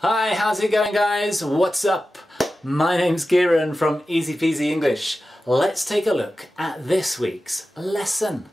Hi, how's it going guys? What's up? My name's Kieran from Easy Peasy English. Let's take a look at this week's lesson.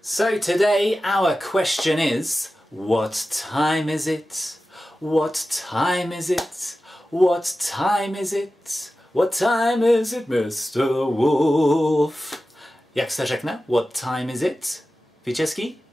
So today our question is, what time is it? What time is it? What time is it? What time is it, Mr. Wolf? Jak se řekne? What time is it? Víčeský?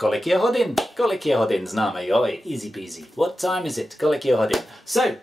Kolik hodin? Kolik hodin? Známe, jo? Easy peasy. What time is it? Kolik hodin? So,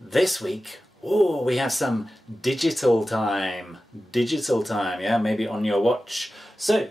this week, oh, we have some digital time. Digital time, yeah? Maybe on your watch. So,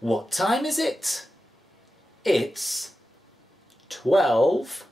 what time is it? It's 12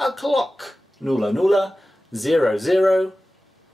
o'clock. Nula nula, zero zero,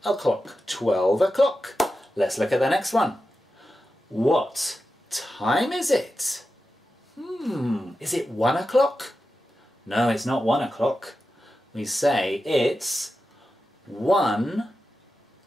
o'clock. 12 o'clock. Let's look at the next one. What time is it? Hmm, is it one o'clock? No, it's not one o'clock. We say it's one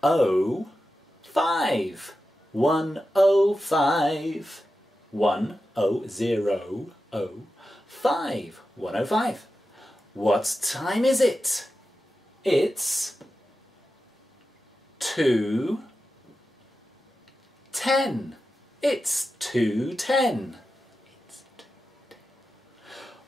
oh five. One oh five. One oh zero oh five. One oh five. What time is it? It's two ten. It's two ten.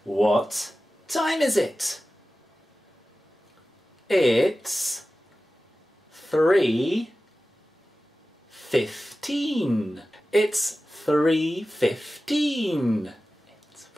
What time is it? It's 3.15. It's 3.15. It's 3.15.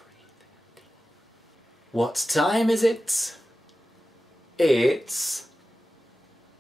What time is it? It's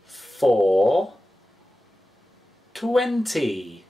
4.20.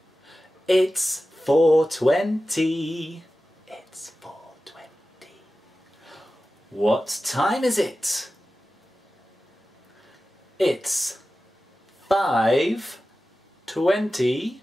It's 4.20. what time is it? It's five twenty-five.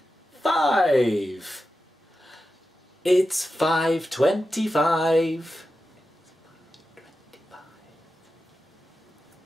It's five twenty-five.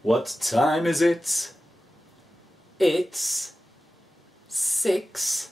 What time is it? It's six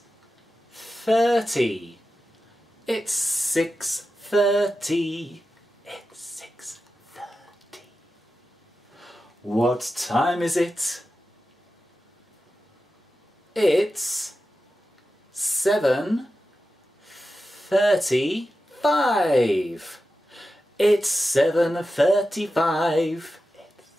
thirty. It's six thirty. What time is it? It's 7.35. It's 7.35.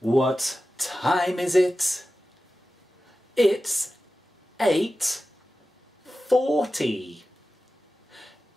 What time is it? It's 8.40.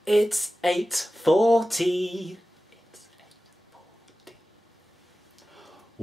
It's 8.40.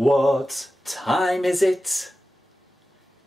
What time is it?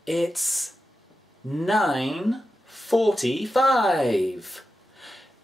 It's 9.45.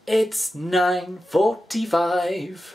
It's 9.45.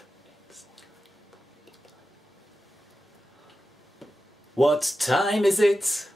What time is it?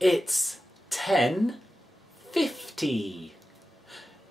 It's 10.50.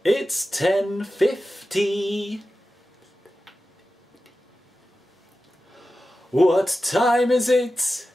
It's 10.50. What time is it?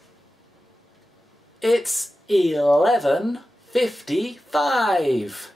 It's 11.55.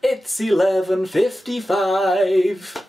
It's 11.55.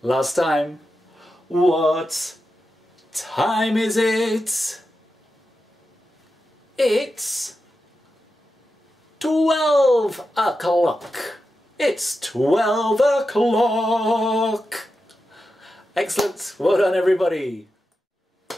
Last time. What time is it? It's 12 o'clock. It's 12 o'clock. Excellent. Well done, everybody.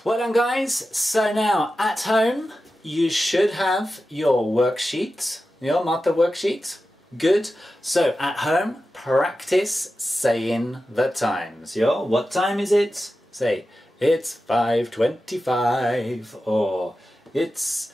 Well done guys, so now at home you should have your worksheet, your math worksheet. Good. So at home, practice saying the times. Yeah? What time is it? Say, it's 5.25 or it's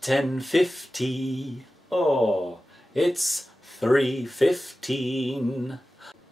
10.50 or it's 3.15.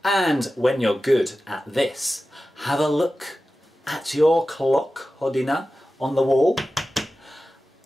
And when you're good at this, have a look at your clock, Hodina, on the wall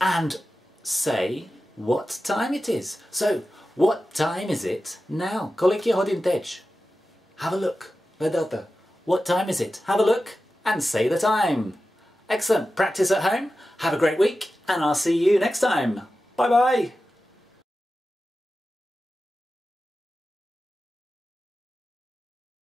and say what time it is. So, what time is it now? Kolik je hodin teď? Have a look. Vedata. What time is it? Have a look and say the time. Excellent. Practice at home. Have a great week and I'll see you next time. Bye bye.